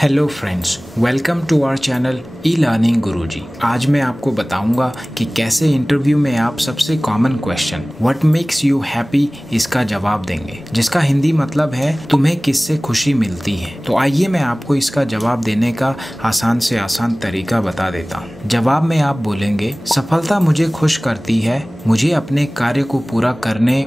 Hello friends welcome to our channel e learning गुरुजी। आज मैं आपको बताऊँगा कि कैसे इंटरव्यू में आप सबसे common question what makes you happy इसका जवाब देंगे। जिसका हिंदी मतलब है, तुम्हें किससे खुशी मिलती है। तो आइए मैं आपको इसका जवाब देने का आसान से आसान तरीका बता देता हूँ। जवाब में आप बोलेंगे, सफलता मुझे खुश करती है मुझे अपने कार्य को पूरा करने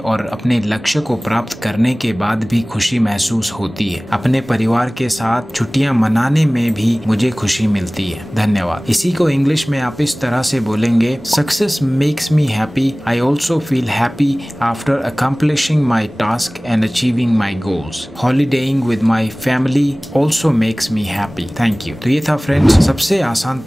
और अपने लक्ष्य को प्राप्त करने के बाद भी खुशी महसूस होती है। अपने परिवार के साथ छुट्टियाँ मनाने में भी मुझे खुशी मिलती है। धन्यवाद। इसी को इंग्लिश में आप इस तरह से बोलेंगे success makes me happy I also feel happy after accomplishing my task and achieving my goals holidaying with my family also makes me happy thank you तो ये था फ्रेंड्स सबसे आसान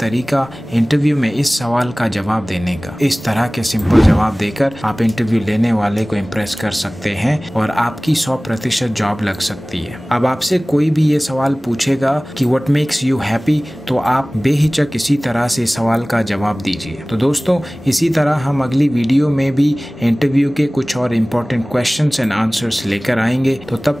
तरीका इंटरव्यू में इस सवाल का जवाब देने का। इस तरह के सिंपल जवाब देकर आप इंटरव्यू लेने वाले को इम्प्रेस कर सकते हैं और आपकी सौ प्रतिशत जॉब लग सकती है। अब आपसे कोई भी ये सवाल पूछेगा कि व्हाट मेक्स यू हैप्पी तो आप बेहिचक इसी तरह से सवाल का जवाब दीजिए। तो दोस्तों, इसी तरह हम अगली वीडियो में भी इंटरव्यू के कुछ और इम्पोर्टेंट क्वेश्चन एंड आंसर्स लेकर आएँगे। तो तब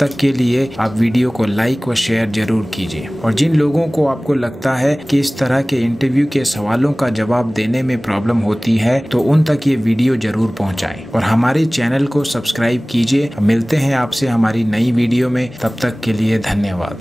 तक के लिए आप वीडियो को लाइक व शेयर ज़रूर कीजिए। और जिन लोगों को आपको लगता है कि इस तरह के इंटरव्यू के सवालों का जवाब देने में प्रॉब्लम होती है तो उन तक ये वीडियो ज़रूर पहुंचाएँ। और हमारे चैनल को सब्सक्राइब कीजिए। मिलते हैं आपसे हमारी नई वीडियो में। तब तक के लिए धन्यवाद।